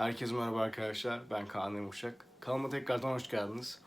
Herkese merhaba arkadaşlar. Ben Kaan Yumuşak. Kanalıma tekrardan hoş geldiniz.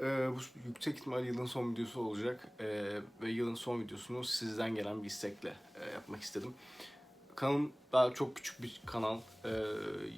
Ee, bu yüksek ihtimal yılın son videosu olacak. Ee, ve yılın son videosunu sizden gelen bir istekle e, yapmak istedim. Kanalım daha çok küçük bir kanal. Ee,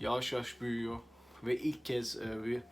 yavaş yavaş büyüyor. Ve ilk kez e, bir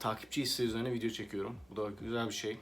takipçi isteği üzerine video çekiyorum. Bu da güzel bir şey.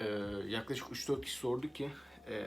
Ee, yaklaşık 3-4 kişi sordu ki e,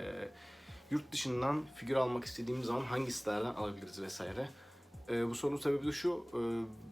yurt dışından figür almak istediğimiz zaman hangi sitelerden alabiliriz vesaire. Ee, bu sorunun sebebi de şu, e,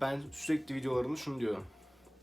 ben sürekli videolarımda şunu diyorum.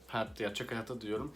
Hayatta, gerçek hayatta diyorum.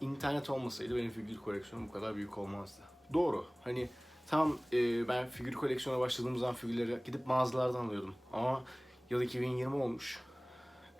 İnternet olmasaydı benim figür koleksiyonum bu kadar büyük olmazdı. Doğru. Hani tamam e, ben figür koleksiyona başladığım zaman figürleri gidip mağazalardan alıyordum. Ama yıl 2020 olmuş.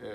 Ee,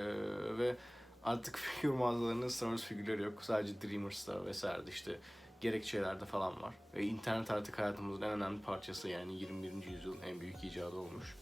ve artık figür mağazalarında Star Wars figürleri yok. Sadece Dreamers'ta vesaire işte gerekçelerde falan var. Ve internet artık hayatımızın en önemli parçası yani 21. yüzyılın en büyük icadı olmuş.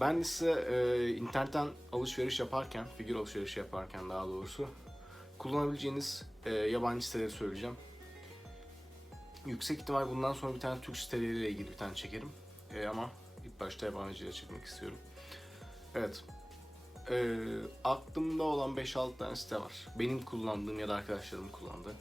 Ben de size e, internetten alışveriş yaparken, figür alışverişi yaparken daha doğrusu kullanabileceğiniz e, yabancı siteleri söyleyeceğim. Yüksek ihtimal bundan sonra bir tane Türk siteleriyle ilgili bir tane çekerim. E, ama ilk başta yabancıyla çekmek istiyorum. Evet. E, aklımda olan 5-6 tane site var. Benim kullandığım ya da arkadaşlarım kullandığı.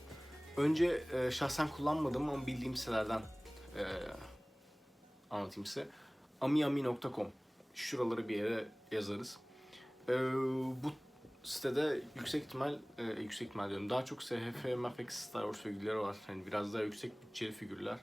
Önce e, şahsen kullanmadım ama bildiğim sitelerden e, anlatayım size. amiami.com Şuraları bir yere yazarız. E, bu sitede yüksek ihtimal, e, yüksek ihtimal diyorum daha çok SHF, MFX, Star Wars figürleri var. Hani biraz daha yüksek bütçeli figürler.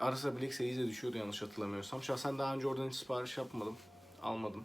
Arası Black Series'e düşüyordu yanlış hatırlamıyorsam. Şahsen daha önce oradan hiç sipariş yapmadım, almadım.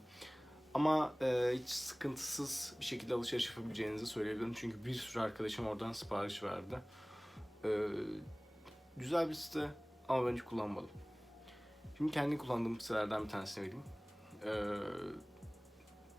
Ama e, hiç sıkıntısız bir şekilde alışveriş yapabileceğinizi söyleyebilirim. Çünkü bir sürü arkadaşım oradan sipariş verdi. E, güzel bir site ama ben hiç kullanmadım. Şimdi kendi kullandığım sitelerden bir tanesini vereyim. E,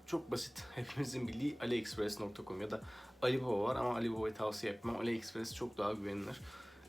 çok basit. Hepimizin bildiği aliexpress.com ya da Alibaba var ama Alibaba'yı tavsiye etmem. AliExpress çok daha güvenilir.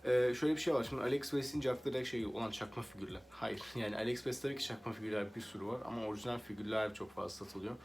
Ee, şöyle bir şey var. Şimdi AliExpress'in aklı şey olan çakma figürler. Hayır. Yani AliExpress tabii ki çakma figürler bir sürü var ama orijinal figürler çok fazla satılıyor.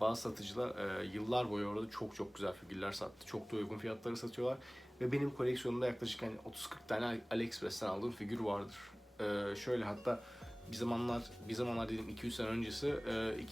Bazı satıcılar e, yıllar boyu orada çok çok güzel figürler sattı. Çok da uygun fiyatları satıyorlar. Ve benim koleksiyonumda yaklaşık hani 30-40 tane AliExpress'ten aldığım figür vardır. Ee, şöyle hatta bir zamanlar, bir zamanlar dedim 200 sene öncesi e,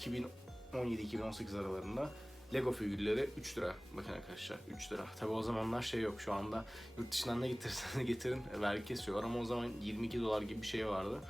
2017-2018 aralarında Lego figürleri 3 lira. Bakın arkadaşlar 3 lira. Tabi o zamanlar şey yok şu anda. Yurt dışından ne getirseniz getirin e, vergi kesiyorlar ama o zaman 22 dolar gibi bir şey vardı.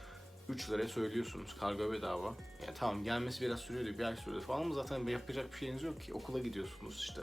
3 liraya söylüyorsunuz. Kargo bedava. Yani tamam gelmesi biraz sürüyordu. Bir ay sürüyordu falan ama zaten yapacak bir şeyiniz yok ki. Okula gidiyorsunuz işte.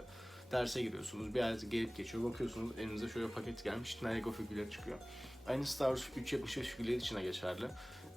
Derse giriyorsunuz. Bir ay gelip geçiyor. Bakıyorsunuz elinize şöyle paket gelmiş. Lego figürleri çıkıyor. Aynı Star Wars 375 figürleri içine geçerli.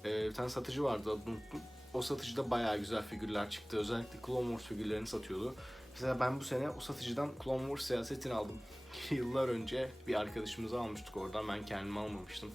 Ee, bir tane satıcı vardı adını unuttum. O satıcıda bayağı güzel figürler çıktı. Özellikle Clone Wars figürlerini satıyordu. Mesela ben bu sene o satıcıdan Clone Wars siyasetini aldım. Yıllar önce bir arkadaşımıza almıştık oradan. Ben kendime almamıştım.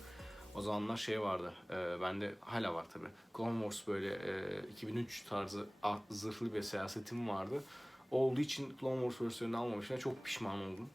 O zamanlar şey vardı. E, bende hala var tabi. Clone Wars böyle e, 2003 tarzı zırhlı bir siyasetim vardı. O olduğu için Clone Wars versiyonunu almamışım. Çok pişman oldum.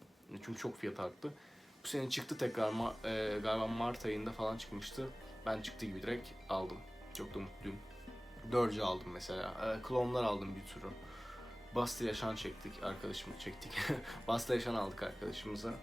Çünkü çok fiyat arttı. Bu sene çıktı tekrar ma- e, galiba Mart ayında falan çıkmıştı. Ben çıktı gibi direkt aldım. Çok da mutluyum. Dörcü aldım mesela. E, klonlar aldım bir sürü. Bastı Yaşan çektik, arkadaşımı çektik. Bastı Yaşan aldık arkadaşımıza.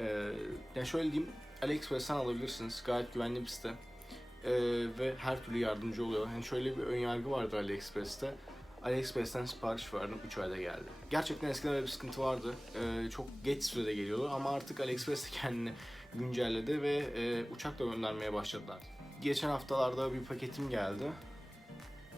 Ee, yani şöyle diyeyim, AliExpress'ten alabilirsiniz. Gayet güvenli bir site. Ee, ve her türlü yardımcı oluyor. Yani şöyle bir ön yargı vardı AliExpress'te. AliExpress'ten sipariş verdim, 3 ayda geldi. Gerçekten eskiden öyle bir sıkıntı vardı. Ee, çok geç sürede geliyordu ama artık AliExpress de kendini güncelledi ve e, uçakla göndermeye başladılar. Geçen haftalarda bir paketim geldi.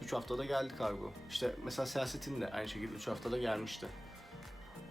3 haftada geldi kargo. İşte mesela siyasetin de aynı şekilde 3 haftada gelmişti.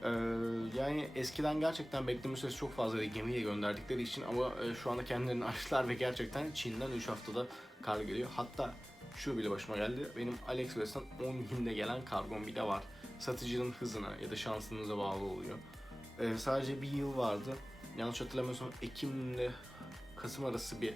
Ee, yani eskiden gerçekten bekleme süresi çok fazlaydı gemiye gönderdikleri için ama e, şu anda kendilerini açtılar ve gerçekten Çin'den 3 haftada kargo geliyor. Hatta şu bile başıma geldi. Benim AliExpress'ten 10 günde gelen kargom bile var. Satıcının hızına ya da şansınıza bağlı oluyor. Ee, sadece bir yıl vardı. Yanlış hatırlamıyorsam Ekim ile Kasım arası bir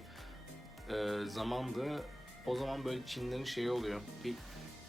e, zamandı. O zaman böyle Çinlerin şeyi oluyor. Bir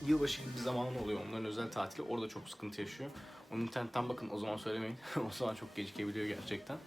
yılbaşı gibi bir zaman oluyor. Onların özel tatili. Orada çok sıkıntı yaşıyor. Onu internetten bakın o zaman söylemeyin. o zaman çok gecikebiliyor gerçekten.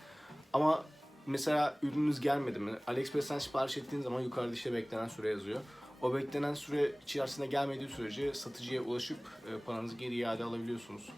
Ama mesela ürününüz gelmedi mi? AliExpress'ten sipariş ettiğiniz zaman yukarıda işte beklenen süre yazıyor. O beklenen süre içerisinde gelmediği sürece satıcıya ulaşıp e, paranızı geri iade alabiliyorsunuz.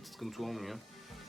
Hiç sıkıntı olmuyor.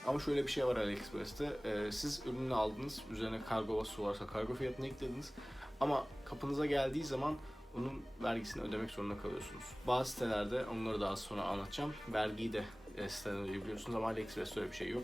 Ama şöyle bir şey var AliExpress'te. E, siz ürünü aldınız. Üzerine kargo vasfı varsa kargo fiyatını eklediniz. Ama kapınıza geldiği zaman bunun vergisini ödemek zorunda kalıyorsunuz. Bazı sitelerde onları daha sonra anlatacağım. Vergiyi de e, siteden ödeyebiliyorsunuz ama AliExpress'te öyle bir şey yok.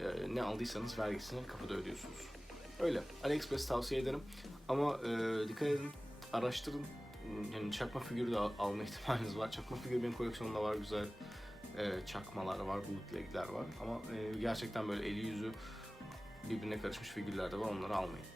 E, ne aldıysanız vergisini kapıda ödüyorsunuz. Öyle. AliExpress tavsiye ederim. Ama e, dikkat edin, araştırın. Yani çakma figürü de al- alma ihtimaliniz var. Çakma figür benim koleksiyonumda var güzel. Çakmalar var, bootlegler var. Ama gerçekten böyle eli yüzü birbirine karışmış figürler de var. Onları almayın.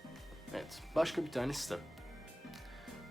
Evet. Başka bir tane site.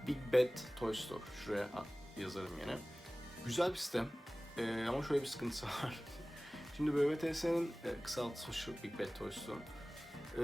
Big Bad Toy Store. Şuraya yazarım yine. Güzel bir site. E, ama şöyle bir sıkıntısı var. Şimdi BBTS'nin e, kısaltılmış Big Bad Toy Store. E,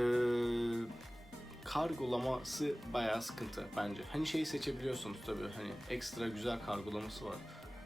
kargolaması bayağı sıkıntı bence. Hani şeyi seçebiliyorsunuz tabii hani ekstra güzel kargolaması var.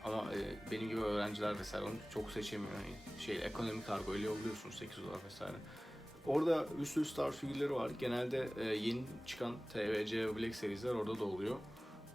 Ama e, benim gibi öğrenciler vesaire onu çok seçemiyor. Hani şey ekonomik kargo ile yolluyorsunuz 8 dolar vesaire. Orada bir sürü Star figürleri var. Genelde e, yeni çıkan TVC Black Series'ler orada da oluyor.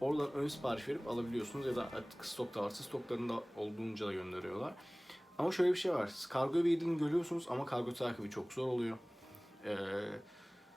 Oradan ön sipariş verip alabiliyorsunuz ya da artık stokta varsa stoklarında olduğunca da gönderiyorlar. Ama şöyle bir şey var. Siz kargo verdiğini görüyorsunuz ama kargo takibi çok zor oluyor. Ee,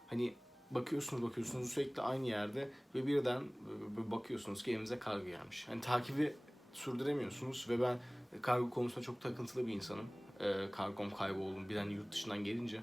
hani bakıyorsunuz bakıyorsunuz sürekli aynı yerde ve birden e, bakıyorsunuz ki evinize kargo gelmiş. Hani takibi sürdüremiyorsunuz ve ben kargo konusunda çok takıntılı bir insanım. Ee, kargom kayboldu. Bir tane yurt dışından gelince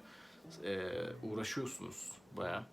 e, uğraşıyorsunuz bayağı.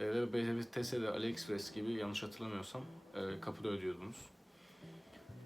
E, ve BTS'de AliExpress gibi yanlış hatırlamıyorsam e, kapıda ödüyordunuz.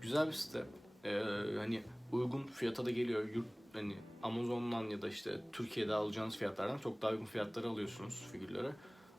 Güzel bir site. E, hani uygun fiyata da geliyor. Yurt, hani Amazon'dan ya da işte Türkiye'de alacağınız fiyatlardan çok daha uygun fiyatlara alıyorsunuz figürleri.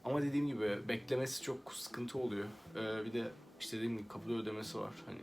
Ama dediğim gibi beklemesi çok sıkıntı oluyor. E, bir de işte dediğim gibi kapıda ödemesi var. Hani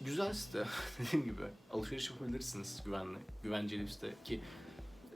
güzel site dediğim gibi alışveriş yapabilirsiniz güvenli, güvenceli bir site ki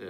e,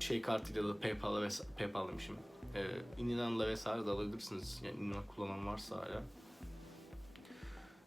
şey kartıyla da PayPal'la vs. PayPal demişim. E, Inan'la vesaire de alabilirsiniz. Yani Inan kullanan varsa hala.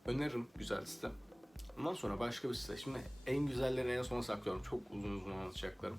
Öneririm güzel site. Ondan sonra başka bir site. Şimdi en güzellerini en sona saklıyorum. Çok uzun uzun anlatacaklarım.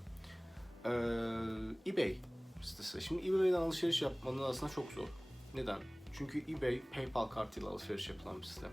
Ee, eBay sitesi. Şimdi eBay'den alışveriş yapmanız aslında çok zor. Neden? Çünkü eBay PayPal kartıyla alışveriş yapılan bir site.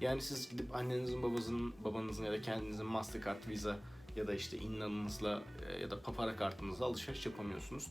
Yani siz gidip annenizin, babanızın, babanızın ya da kendinizin Mastercard, Visa ya da işte inanınızla e, ya da papara kartınızla alışveriş yapamıyorsunuz.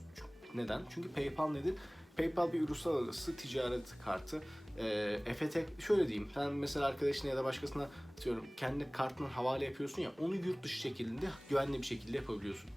Neden? Çünkü PayPal nedir? PayPal bir uluslararası ticaret kartı. E, EFT şöyle diyeyim. Sen mesela arkadaşına ya da başkasına atıyorum kendi kartını havale yapıyorsun ya onu yurt dışı şekilde güvenli bir şekilde yapabiliyorsun.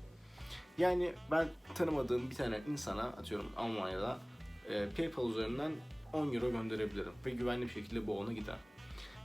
Yani ben tanımadığım bir tane insana atıyorum Almanya'da e, PayPal üzerinden 10 euro gönderebilirim ve güvenli bir şekilde bu ona gider.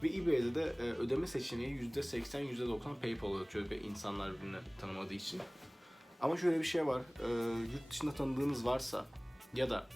Ve eBay'de de e, ödeme seçeneği %80 %90 PayPal atıyor ve insanlar birbirini tanımadığı için. Ama şöyle bir şey var. E, yurt dışında tanıdığınız varsa ya da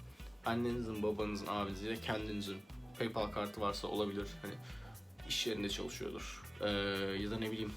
annenizin, babanızın, abinizin ya kendinizin PayPal kartı varsa olabilir. Hani iş yerinde çalışıyordur. E, ya da ne bileyim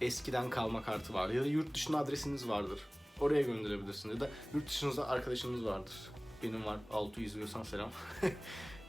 eskiden kalma kartı var ya da yurt dışında adresiniz vardır. Oraya gönderebilirsiniz ya da yurt dışınızda arkadaşınız vardır. Benim var 600 diyorsan selam.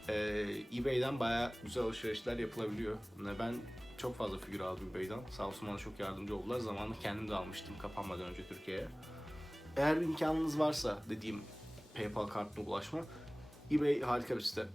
Ee, eBay'den bayağı güzel alışverişler yapılabiliyor. Ben çok fazla figür aldım eBay'den. Sağ olsun bana çok yardımcı oldular. Zamanında kendim de almıştım kapanmadan önce Türkiye'ye. Eğer bir imkanınız varsa dediğim PayPal kartına ulaşma, eBay harika bir site.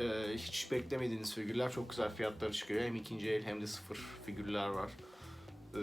Ee, hiç beklemediğiniz figürler çok güzel fiyatları çıkıyor. Hem ikinci el hem de sıfır figürler var. Ee,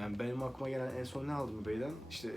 yani benim aklıma gelen en son ne aldım eBay'den? İşte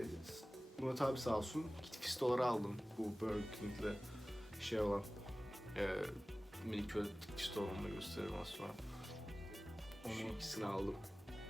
Murat abi sağ olsun kit fistoları aldım. Bu Burger King'le şey olan e, minik böyle fisto olanını gösteririm az sonra. Şu ikisini aldım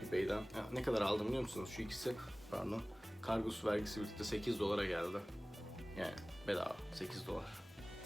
eBay'den. Ya, ne kadar aldım biliyor musunuz? Şu ikisi pardon kargosu vergisi birlikte 8 dolara geldi. Yani bedava 8 dolar.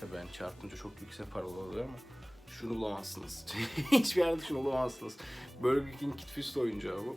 Tabii yani çarpınca çok yüksek paralar oluyor ama şunu bulamazsınız. Hiçbir yerde şunu bulamazsınız. Burger King Kit Fisto oyuncağı bu.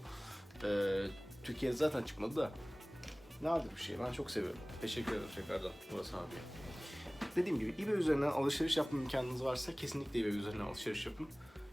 Ee, Türkiye'de zaten çıkmadı da. Nadir bir şey. Ben çok seviyorum. Teşekkür ederim tekrardan Murat abiye. Dediğim gibi eBay üzerinden alışveriş yapma imkanınız varsa kesinlikle eBay üzerinden alışveriş yapın.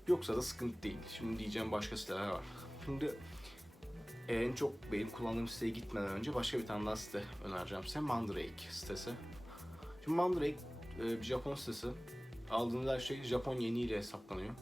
Yoksa da sıkıntı değil. Şimdi diyeceğim başka siteler var. Şimdi en çok benim kullandığım siteye gitmeden önce başka bir tane daha site önereceğim size. Mandrake sitesi. Şimdi Mandrake e, bir Japon sitesi. Aldığınız her şey Japon yeniyle hesaplanıyor.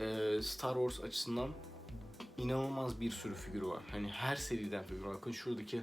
E, Star Wars açısından inanılmaz bir sürü figürü var. Hani her seriden figür. Bakın şuradaki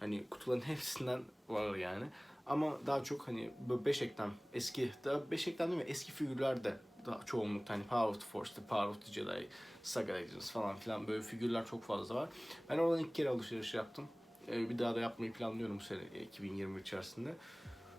hani kutuların hepsinden var yani. Ama daha çok hani böyle 5 eklem eski daha 5 eklem değil mi? Eski figürler de daha çoğunlukta hani Power of the Force, The Power of the Jedi, Saga Legends falan filan böyle figürler çok fazla var. Ben oradan ilk kere alışveriş yaptım. Ee, bir daha da yapmayı planlıyorum bu sene 2021 içerisinde.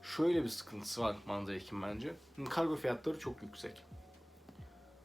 şöyle bir sıkıntısı var Mandrake'in bence. Kargo fiyatları çok yüksek.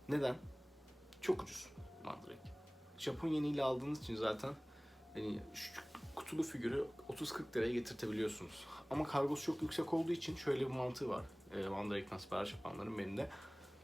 Neden? Çok ucuz Mandrake. Japon yeniyle aldığınız için zaten hani kutulu figürü 30-40 liraya getirtebiliyorsunuz. Ama kargosu çok yüksek olduğu için şöyle bir mantığı var. E, Mandrake'den sipariş yapanların benim.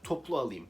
Toplu alayım.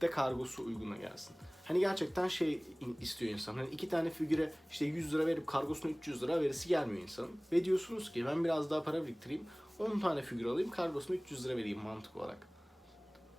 De kargosu uyguna gelsin. Hani gerçekten şey istiyor insan. Hani iki tane figüre işte 100 lira verip kargosuna 300 lira verisi gelmiyor insanın. Ve diyorsunuz ki ben biraz daha para biriktireyim. 10 tane figür alayım kargosuna 300 lira vereyim mantık olarak.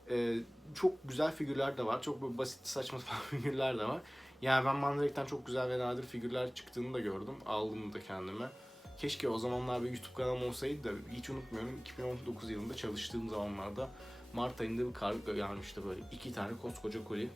Ee, çok güzel figürler de var. Çok basit saçma sapan figürler de var. Yani ben Mandrake'den çok güzel ve nadir figürler çıktığını da gördüm. Aldım da kendime. Keşke o zamanlar bir YouTube kanalım olsaydı da hiç unutmuyorum. 2019 yılında çalıştığım zamanlarda Mart ayında bir kargo gelmişti böyle. iki tane koskoca koli.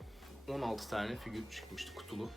16 tane figür çıkmıştı kutulu.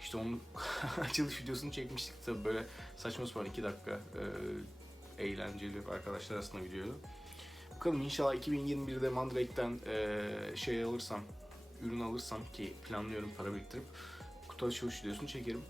İşte onun açılış videosunu çekmiştik tabii böyle saçma sapan 2 dakika e, eğlenceli arkadaşlar arasında gidiyordu. Bakalım inşallah 2021'de Mandrake'den e, şey alırsam, ürün alırsam ki planlıyorum para biriktirip kutu açılış videosunu çekerim.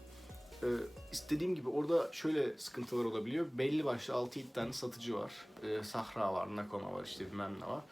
E, istediğim gibi orada şöyle sıkıntılar olabiliyor. Belli başlı 6-7 tane satıcı var. E, Sahra var, Nakoma var işte bilmem ne var.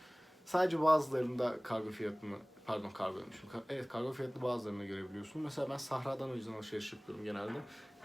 Sadece bazılarında kargo fiyatını, pardon kargo demişim. Ka- Evet kargo fiyatını bazılarını görebiliyorsun. Mesela ben Sahra'dan o yüzden alışveriş yapıyorum genelde.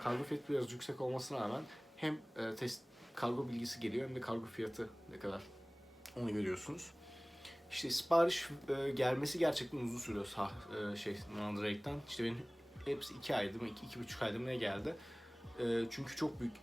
Kargo fiyatı biraz yüksek olmasına rağmen hem e, test kargo bilgisi geliyor hem de kargo fiyatı ne kadar onu görüyorsunuz. İşte sipariş e, gelmesi gerçekten uzun sürüyor sah, e, şey Mandrake'den. İşte benim hepsi iki aydı mı, iki, iki buçuk ayda mı ne geldi. E, çünkü çok büyük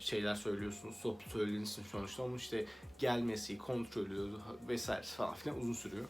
şeyler söylüyorsunuz, toplu söylediğiniz için sonuçta onun işte gelmesi, kontrolü vesaire falan filan uzun sürüyor.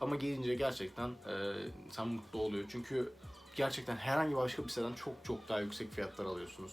Ama gelince gerçekten e, insan mutlu oluyor. Çünkü gerçekten herhangi başka bir siteden çok çok daha yüksek fiyatlar alıyorsunuz.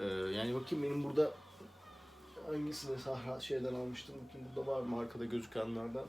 E, yani bakayım benim burada hangisini Sahra şeyden almıştım. Bakayım burada var mı arkada gözükenlerden.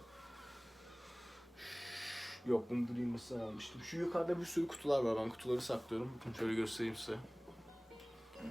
Yok bunu Dreamers'dan almıştım. Şu yukarıda bir sürü kutular var. Ben kutuları saklıyorum. Bakın şöyle göstereyim size.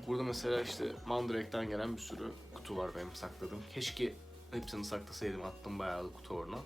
Burada mesela işte Mandrake'den gelen bir sürü kutu var benim sakladığım. Keşke hepsini saklasaydım attım bayağı da kutu oruna.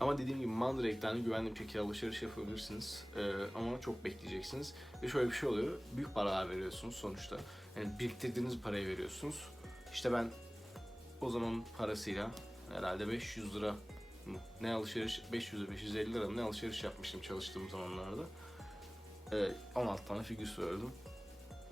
Ama dediğim gibi Mandrake'den de güvenli bir şekilde alışveriş yapabilirsiniz. Ee, ama çok bekleyeceksiniz. Ve şöyle bir şey oluyor. Büyük paralar veriyorsunuz sonuçta. Yani biriktirdiğiniz parayı veriyorsunuz. İşte ben o zaman parasıyla herhalde 500 lira ne alışveriş 500 lira 550 lira mı ne alışveriş yapmıştım çalıştığım zamanlarda. Ee, 16 tane figür söyledim.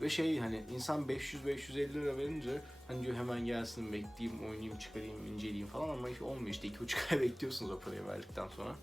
Ve şey hani insan 500-550 lira verince hani diyor hemen gelsin bekleyeyim, oynayayım, çıkarayım, inceleyeyim falan ama hiç olmuyor işte 2,5 ay bekliyorsunuz o parayı verdikten sonra.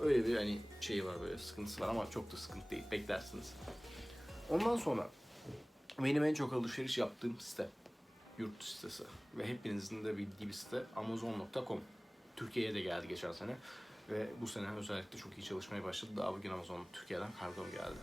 Öyle bir hani şey var böyle sıkıntısı var ama çok da sıkıntı değil beklersiniz. Ondan sonra benim en çok alışveriş yaptığım site yurt sitesi ve hepinizin de bildiği bir site amazon.com. Türkiye'ye de geldi geçen sene ve bu sene özellikle çok iyi çalışmaya başladı. Daha bugün Amazon Türkiye'den kargom geldi.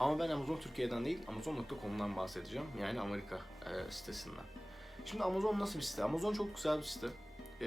Ama ben Amazon Türkiye'den değil, Amazon.com'dan bahsedeceğim. Yani Amerika e, sitesinden. Şimdi Amazon nasıl bir site? Amazon çok güzel bir site. Ee,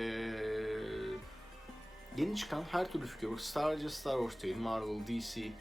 yeni çıkan her türlü figür, sadece Star Wars değil, Marvel, DC, e,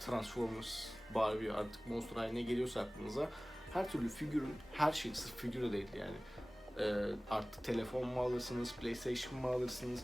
Transformers, Barbie artık Monster ne geliyorsa aklınıza her türlü figürün, her şey sırf figür de değil yani. Ee, artık telefon mu alırsınız, PlayStation mı alırsınız,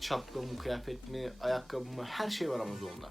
şapka mı, kıyafet mi, ayakkabı mı, her şey var Amazon'da.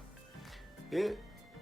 Ve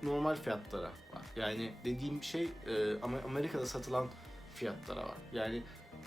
normal fiyatlara var. Yani dediğim şey e, Am- Amerika'da satılan fiyatlara var. Yani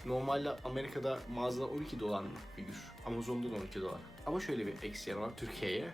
normalde Amerika'da mağazada 12 dolar mı figür? Amazon'da da 12 dolar. Ama şöyle bir eksi yanı var Türkiye'ye.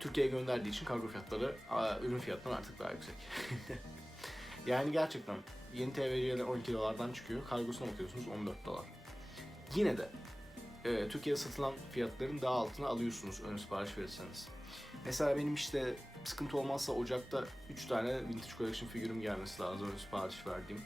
Türkiye'ye gönderdiği için kargo fiyatları ürün fiyatından artık daha yüksek. yani gerçekten yeni TVC'ler 12 dolardan çıkıyor. Kargosuna bakıyorsunuz 14 dolar. Yine de e, Türkiye'de satılan fiyatların daha altına alıyorsunuz ön sipariş verirseniz. Mesela benim işte sıkıntı olmazsa Ocak'ta 3 tane Vintage Collection figürüm gelmesi lazım. Ön sipariş verdiğim.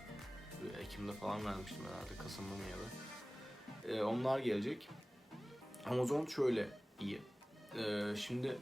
Ekim'de falan vermiştim herhalde. Kasım'da mı ya da. E, onlar gelecek. Amazon şöyle iyi. E, şimdi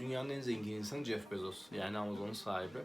dünyanın en zengin insanı Jeff Bezos. Yani Amazon'un sahibi.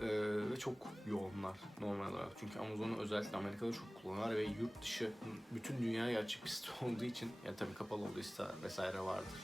Ee, ve çok yoğunlar normal olarak. Çünkü Amazon'u özellikle Amerika'da çok kullanıyorlar ve yurt dışı bütün dünyaya açık bir site olduğu için yani tabii kapalı olduğu site vesaire vardır.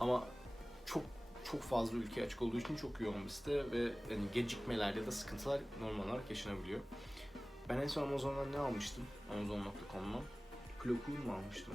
Ama çok çok fazla ülkeye açık olduğu için çok yoğun bir site ve yani gecikmeler ya da sıkıntılar normal olarak yaşanabiliyor. Ben en son Amazon'dan ne almıştım? Amazon.com'dan. Plo Koon mu almıştım?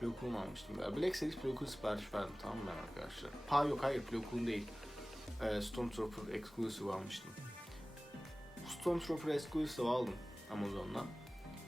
Plo Koon almıştım. Black Series Plo Koon sipariş verdim tamam mı ben arkadaşlar? Ha yok hayır Plo Koon değil e, Stormtrooper Exclusive almıştım. Stormtrooper Exclusive aldım Amazon'dan.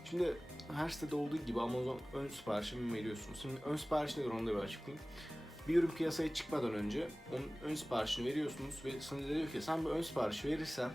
Şimdi her sitede olduğu gibi Amazon ön siparişimi veriyorsunuz. Şimdi ön sipariş nedir onu da bir açıklayayım. Bir ürün piyasaya çıkmadan önce onun ön siparişini veriyorsunuz ve sana diyor ki sen bu ön sipariş verirsen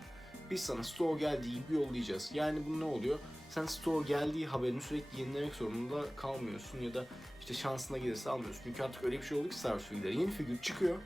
biz sana stoğu geldiği gibi yollayacağız. Yani bu ne oluyor? Sen stoğu geldiği haberini sürekli yenilemek zorunda kalmıyorsun ya da işte şansına gelirse almıyorsun. Çünkü artık öyle bir şey oldu ki Star Wars figürleri. Yeni figür çıkıyor.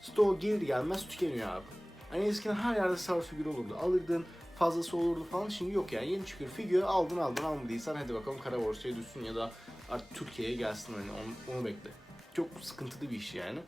Stoğu gelir gelmez tükeniyor abi. Hani eskiden her yerde Star Wars figürü olurdu. Alırdın, fazlası olurdu falan. Şimdi yok yani. Yeni çıkıyor figür aldın aldın almadıysan hadi bakalım kara borsaya düşsün ya da artık Türkiye'ye gelsin hani onu, onu bekle. Çok sıkıntılı bir iş yani.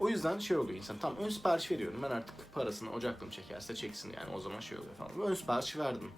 O yüzden şey oluyor insan. Tam ön sipariş veriyorum. Ben artık parasını Ocak'ta çekerse çeksin yani. O zaman şey oluyor falan. Ön sipariş verdim.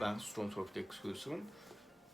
Ben Stormtrooper Exclusive'ın.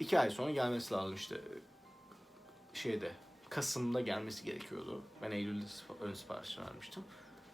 iki ay sonra gelmesi lazım işte. Şeyde. Kasım'da gelmesi gerekiyordu. Ben Eylül'de ön sipariş vermiştim.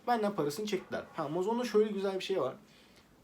Benden parasını çektiler. Ha Amazon'da şöyle güzel bir şey var.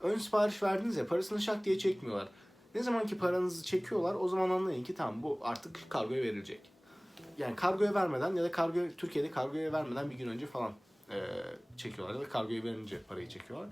Ön sipariş verdiniz ya parasını şak diye çekmiyorlar. Ne zaman ki paranızı çekiyorlar o zaman anlayın ki tamam bu artık kargoya verilecek. Yani kargoya vermeden ya da kargo Türkiye'de kargoya vermeden bir gün önce falan e, çekiyorlar ya da kargoya verince parayı çekiyorlar.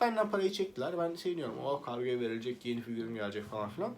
Benden parayı çektiler. Ben şey diyorum o kargoya verilecek yeni figürüm gelecek falan filan.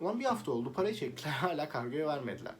Ulan bir hafta oldu parayı çektiler hala kargoya vermediler.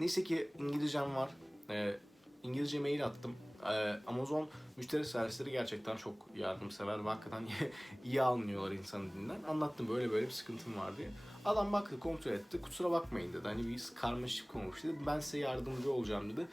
Neyse ki İngilizcem var. E, İngilizce mail attım. E, Amazon müşteri servisleri gerçekten çok yardımsever ve hakikaten iyi anlıyorlar insanın dilinden. Anlattım böyle böyle bir sıkıntım var diye. Adam baktı kontrol etti. Kusura bakmayın dedi. Hani biz karmaşık olmuş dedi. Ben size yardımcı olacağım dedi.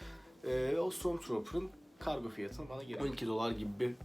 Ee, o Stormtrooper'ın kargo fiyatını bana geri 12 dolar gibi bir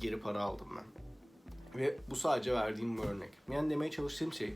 geri para aldım ben. Ve bu sadece verdiğim bir örnek. Yani demeye çalıştığım şey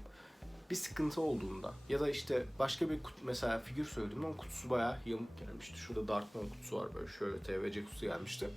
bir sıkıntı olduğunda ya da işte başka bir kutu, mesela figür söyledim ama kutusu bayağı yamuk gelmişti. Şurada Dark Maul kutusu var böyle şöyle TVC kutusu gelmişti.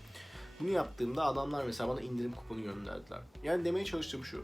Bunu yaptığımda adamlar mesela bana indirim kuponu gönderdiler. Yani demeye çalıştığım şu.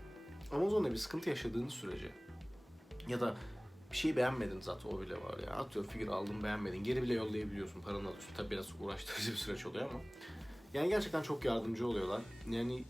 Amazon'da bir sıkıntı yaşadığınız sürece ya da bir şeyi beğenmedin zaten o bile var ya. Atıyorum figür aldın beğenmedin. Geri bile yollayabiliyorsun. Paranı alıyorsun. Tabi biraz uğraştırıcı bir süreç oluyor ama. Yani gerçekten çok yardımcı oluyorlar. Yani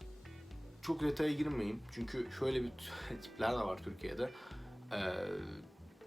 çok detaya girmeyin. Çünkü şöyle bir tipler de var Türkiye'de. Ee,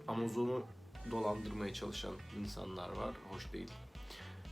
Amazon'u dolandırmaya çalışan insanlar var. Hoş değil.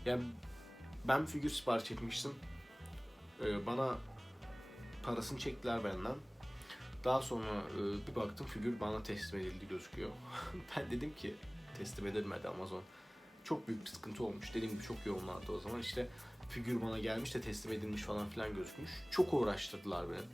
Yani ben figür sipariş etmiştim. Ee, bana parasını çektiler benden. Daha sonra e, bir baktım figür bana teslim edildi gözüküyor. ben dedim ki teslim edilmedi Amazon. Çok büyük bir sıkıntı olmuş. Dediğim gibi çok yoğunlardı o zaman. İşte figür bana gelmiş de teslim edilmiş falan filan gözükmüş. Çok uğraştırdılar beni.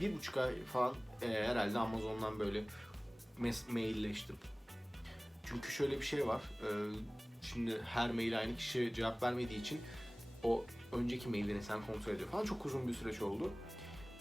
Bir buçuk ay falan e, herhalde Amazon'dan böyle mailleştim. Çünkü şöyle bir şey var. E, şimdi her mail aynı kişi cevap vermediği için o önceki maillerini sen kontrol ediyor falan. Çok uzun bir süreç oldu.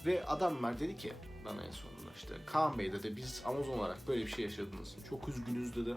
Ve adam var dedi ki bana en sonunda işte Kaan Bey dedi biz Amazon olarak böyle bir şey yaşadınız. Çok üzgünüz dedi.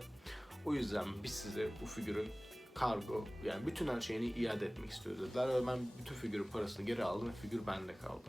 O yüzden biz size bu figürün kargo yani bütün her şeyini iade etmek istiyoruz dediler. Ben bütün figürün parasını geri aldım ve figür bende kaldı.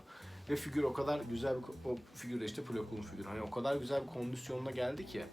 Ve figür o kadar güzel bir o figür de işte Plo Koon figür. Hani o kadar güzel bir kondisyonda geldi ki.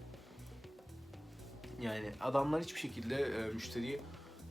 Yani adamlar hiçbir şekilde e, müşteriyi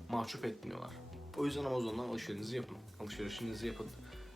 mahcup etmiyorlar. O yüzden Amazon'dan alışverişinizi yapın. Alışverişinizi yapın.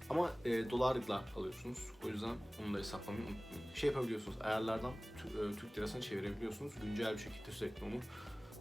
Ama e, dolarla alıyorsunuz. O yüzden onu da hesaplamayı unutmayın. Şey yapabiliyorsunuz, ayarlardan e, Türk lirasına çevirebiliyorsunuz. Güncel bir şekilde sürekli onu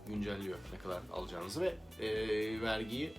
güncelliyor ne kadar alacağınızı ve e, vergiyi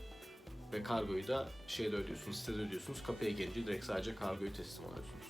ve kargoyu da şeyde ödüyorsunuz, sitede ödüyorsunuz. Kapıya gelince direkt sadece kargoyu teslim alıyorsunuz.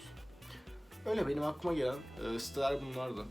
Öyle benim aklıma gelen e, siteler bunlardı.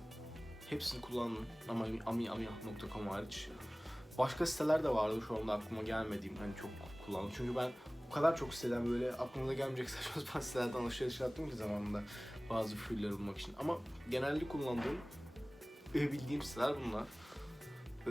Hepsini kullandım ama ami.com hariç. Başka siteler de vardı şu anda aklıma gelmediğim hani çok kullandım. Çünkü ben o kadar çok siteden böyle aklınıza gelmeyecek saçma sapan sitelerden alışveriş yaptım ki zamanında bazı figürler bulmak için. Ama genelde kullandığım bildiğim siteler bunlar. Ee,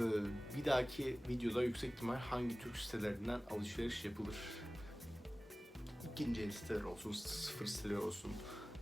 bir dahaki videoda yüksek ihtimal hangi Türk sitelerinden alışveriş yapılır. İkinci el siteler olsun, sıfır siteler olsun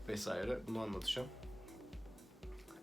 vesaire bunu anlatacağım.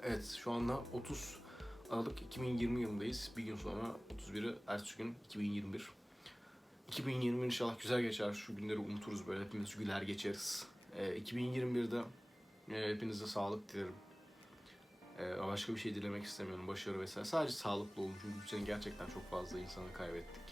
Evet şu anda 30 Aralık 2020 yılındayız. Bir gün sonra 31'i ertesi gün 2021. 2020 inşallah güzel geçer. Şu günleri unuturuz böyle hepimiz güler geçeriz. Ee, 2021'de e, hepinize sağlık dilerim. Ee, başka bir şey dilemek istemiyorum. Başarı vesaire. Sadece sağlıklı olun. Çünkü bu sene gerçekten çok fazla insanı kaybettik.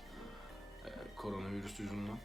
Ee, koronavirüs yüzünden.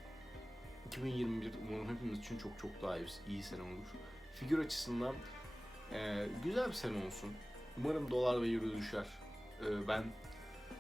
2021 umarım hepimiz için çok çok daha iyi, iyi sene olur. Figür açısından e, güzel bir sene olsun. Umarım dolar ve euro düşer. Ee, ben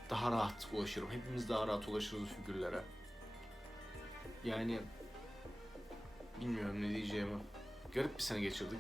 daha rahat ulaşırım. Hepimiz daha rahat ulaşırız figürlere. Yani bilmiyorum ne diyeceğimi. Garip bir sene geçirdik.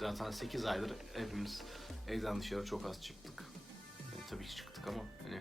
Zaten 8 aydır hepimiz evden dışarı çok az çıktık. Yani tabii ki çıktık ama hani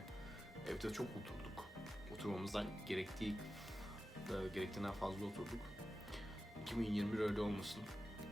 evde çok oturduk. Oturmamızdan gerektiği e, gerektiğinden fazla oturduk. 2021 öyle olmasın.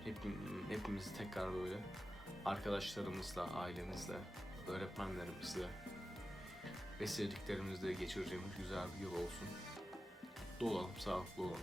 Hep, hepimiz tekrar böyle arkadaşlarımızla, ailemizle, öğretmenlerimizle ve sevdiklerimizle geçireceğimiz güzel bir yıl olsun. Mutlu sağlıklı olalım.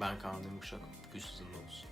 Ben Kaan Demirşak, güç sizinle olsun.